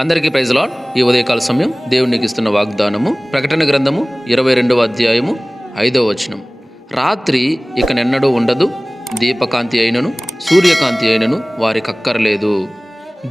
అందరికీ ప్రైజ్లా ఈ ఉదయకాల సమయం దేవునికి ఇస్తున్న వాగ్దానము ప్రకటన గ్రంథము ఇరవై రెండవ అధ్యాయము ఐదవ వచనం. రాత్రి ఇక నెన్నడూ ఉండదు దీపకాంతి అయినను సూర్యకాంతి అయినను వారికి అక్కర్లేదు.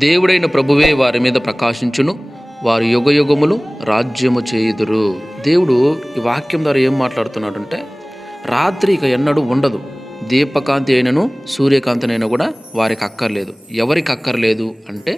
దేవుడైన ప్రభువే వారి మీద ప్రకాశించును వారు యుగయుగములు రాజ్యము చేయుదురు. దేవుడు ఈ వాక్యం ద్వారా ఏం మాట్లాడుతున్నాడంటే రాత్రి ఇక ఎన్నడూ ఉండదు దీపకాంతి అయినను సూర్యకాంతినైనా కూడా వారికి అక్కర్లేదు. ఎవరికి అక్కర్లేదు అంటే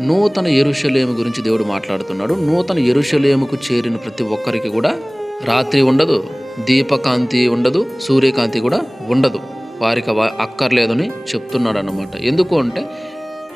నూతన ఎరుషలేము గురించి దేవుడు మాట్లాడుతున్నాడు. నూతన ఎరుషలేముకు చేరిన ప్రతి ఒక్కరికి కూడా రాత్రి ఉండదు దీపకాంతి ఉండదు సూర్యకాంతి కూడా ఉండదు. వారికి అక్కర్లేదని చెప్తున్నాడు అనమాట ఎందుకు అంటే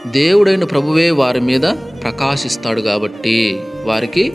దేవుడైన ప్రభువే వారి మీద ప్రకాశిస్తాడు కాబట్టి వారికి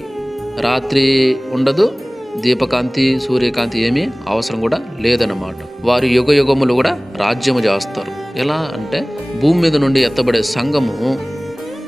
రాత్రి ఉండదు దీపకాంతి సూర్యకాంతి ఏమీ అవసరం కూడా లేదన్నమాట. వారు యుగ యుగములు కూడా రాజ్యము చేస్తారు. ఎలా అంటే భూమి మీద నుండి ఎత్తబడే సంఘము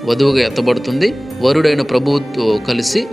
వధువుగా ఎత్తబడుతుంది. వరుడైన ప్రభువుతో కలిసి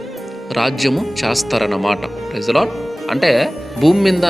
రాజ్యము చేస్తారన్నమాట. ప్రజలాట్ అంటే భూమి మీద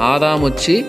ఆదాం వచ్చి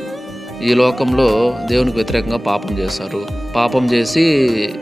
ఈ లోకంలో దేవునికి వ్యతిరేకంగా పాపం చేశారు. పాపం చేసి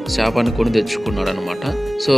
శాపాన్ని కొని తెచ్చుకున్నాడు అనమాట సో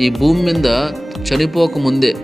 ఈ భూమి మీద చనిపోకముందే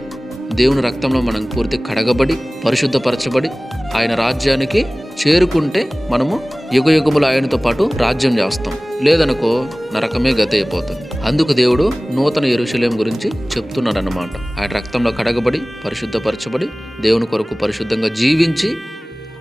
దేవుని రక్తంలో మనం పూర్తి కడగబడి పరిశుద్ధపరచబడి ఆయన రాజ్యానికి చేరుకుంటే మనము యుగ యుగములు ఆయనతో పాటు రాజ్యం చేస్తాం. లేదనుకో నరకమే గతి అయిపోతుంది అందుకు దేవుడు నూతన ఎరుశలేం గురించి చెప్తున్నాడనమాట ఆయన రక్తంలో కడగబడి పరిశుద్ధపరచబడి దేవుని కొరకు పరిశుద్ధంగా జీవించి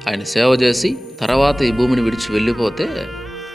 ఆయన సేవ చేసి తర్వాత ఈ భూమిని విడిచి వెళ్ళిపోతే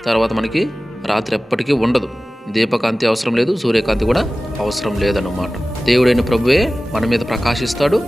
తర్వాత మనకి రాత్రి ఎప్పటికీ ఉండదు. దీపకాంతి అవసరం లేదు సూర్యకాంతి కూడా అవసరం లేదన్నమాట. దేవుడైన ప్రభువే మన మీద ప్రకాశిస్తాడు.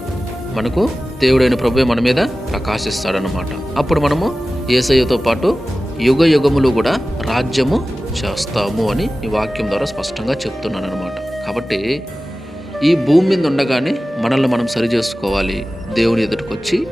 మనకు దేవుడైన ప్రభువే మన మీద ప్రకాశిస్తాడనమాట అప్పుడు మనము ఏసయ్యతో పాటు యుగ యుగములు కూడా రాజ్యము చేస్తాము అని ఈ వాక్యం ద్వారా స్పష్టంగా చెప్తున్నాను అనమాట కాబట్టి ఈ భూమి మీద ఉండగానే మనల్ని మనం సరి చేసుకోవాలి. దేవుని ఎదుటికి వచ్చి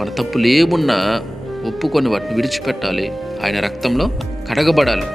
మన తప్పులు ఏమున్నా ఒప్పుకొని వాటిని విడిచిపెట్టాలి. ఆయన రక్తంలో కడగబడాలి.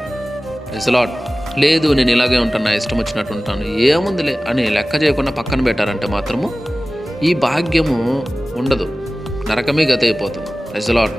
లాట్ లేదు నేను ఇలాగే ఉంటాను నా ఇష్టం వచ్చినట్టు ఉంటాను ఏముందిలే అని లెక్క చేయకుండా పక్కన పెట్టారంటే మాత్రము ఈ భాగ్యము ఉండదు. నరకమే గత అయిపోతుంది రిజలాట్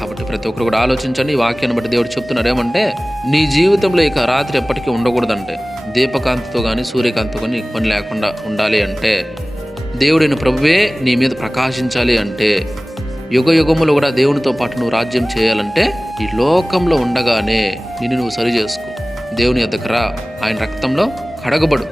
కాబట్టి ప్రతి ఒక్కరు కూడా ఆలోచించండి. ఈ వాక్యాన్ని బట్టి దేవుడు చెప్తున్నారు ఏమంటే నీ జీవితంలో ఇక రాత్రి ఎప్పటికీ ఉండకూడదంటే దీపకాంతితో కానీ సూర్యకాంతితో కానీ పని లేకుండా ఉండాలి అంటే దేవుడైన ప్రభువే నీ మీద ప్రకాశించాలి అంటే యుగ యుగములు కూడా దేవునితో పాటు నువ్వు రాజ్యం చేయాలంటే ఈ లోకంలో ఉండగానే నిన్ను నువ్వు సరి చేసుకో. దేవుని ఎదకరా రా. ఆయన రక్తంలో కడగబడు.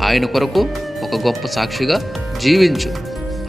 ఆయన కొరకు ఒక గొప్ప సాక్షిగా జీవించు.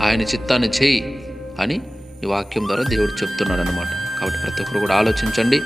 ఆయన చిత్తాన్ని చేయి అని ఈ వాక్యం ద్వారా దేవుడు చెప్తున్నాడు అనమాట కాబట్టి ప్రతి ఒక్కరు కూడా ఆలోచించండి.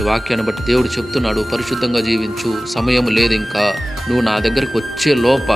ఈ వాక్యాన్ని బట్టి దేవుడు చెప్తున్నాడు పరిశుద్ధంగా జీవించు సమయం లేదు ఇంకా. నువ్వు నా దగ్గరికి వచ్చే లోప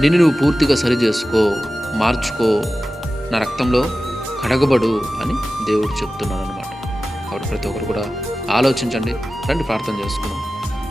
నిన్ను నువ్వు పూర్తిగా సరి చేసుకో మార్చుకో నా రక్తంలో కడగబడు అని దేవుడు చెప్తున్నాడు అనమాట కాబట్టి ప్రతి ఒక్కరు కూడా ఆలోచించండి. రండి ప్రార్థన చేసుకున్నాం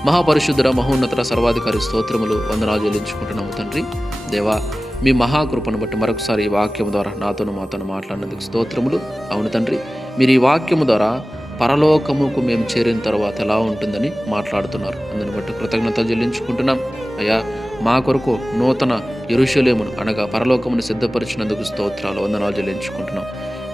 మహాపరిశుద్ధుర మహోన్నతర సర్వాధికారి స్తోత్రములు వందనాలు చెల్లించుకుంటున్నాము తండ్రి. దేవా మీ మహాకృపను బట్టి మరొకసారి ఈ వాక్యం ద్వారా నాతోను మాతోను మాట్లాడినందుకు స్తోత్రములు. అవును తండ్రి మీరు ఈ వాక్యము ద్వారా పరలోకముకు మేము చేరిన తర్వాత ఎలా ఉంటుందని మాట్లాడుతున్నారు. అందుని బట్టి కృతజ్ఞతలు చెల్లించుకుంటున్నాం. అయ్యా మా కొరకు నూతన ఎరుషలేమును అనగా పరలోకమును సిద్ధపరిచినందుకు స్తోత్రాలు వందనాలు చెల్లించుకుంటున్నాం.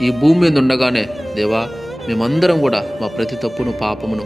ఈ భూమి మీద ఉండగానే దేవా మేమందరం కూడా మా ప్రతి తప్పును పాపమును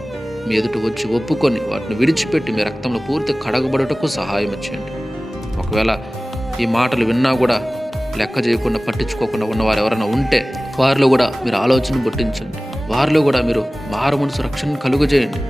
మీ ఎదుట వచ్చి ఒప్పుకొని వాటిని విడిచిపెట్టి మీ రక్తంలో పూర్తి కడగబడుటకు సహాయం చేయండి. ఒకవేళ ఈ మాటలు విన్నా కూడా లెక్క చేయకుండా పట్టించుకోకుండా ఉన్నవారు ఎవరైనా ఉంటే వారిలో కూడా మీరు ఆలోచన పుట్టించండి. వారిలో కూడా మీరు మారు మనసు రక్షణ కలుగజేయండి.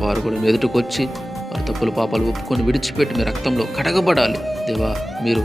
వారు కూడా మీ ఎదుటికి వచ్చి వారి తప్పులు పాపాలు ఒప్పుకొని విడిచిపెట్టి మీ రక్తంలో కడగబడాలి. దేవా మీరు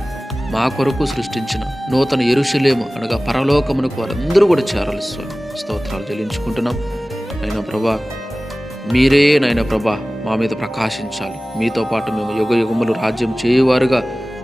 మా కొరకు సృష్టించిన నూతన ఎరుషలేము అనగా పరలోకమునకు వారందరూ కూడా చేరాలి స్వామి. స్తోత్రాలు చెల్లించుకుంటున్నాం. అయినా ప్రభా మీరే నాయన ప్రభా మా మీద ప్రకాశించాలి. మీతో పాటు మేము యుగ యుగములు రాజ్యం చేయువారుగా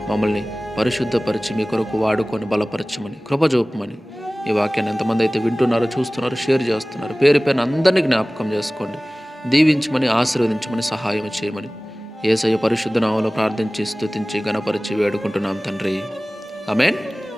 మమ్మల్ని పరిశుద్ధపరిచి మీ కొరకు వాడుకొని బలపరచమని కృపజోపమని ఈ వాక్యాన్ని ఎంతమంది అయితే వింటున్నారో చూస్తున్నారో షేర్ చేస్తున్నారు. పేరు పైన అందరినీ జ్ఞాపకం చేసుకోండి. దీవించమని ఆశీర్వదించమని సహాయం చేయమని ఏసయ్య పరిశుద్ధ నామంలో ప్రార్థించి స్థుతించి గణపరిచి వేడుకుంటున్నాం తండ్రి. ఆమెన్.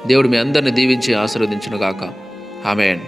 దేవుడు మీ అందరిని దీవించి ఆశీర్వదించును గాక ఆమెన్.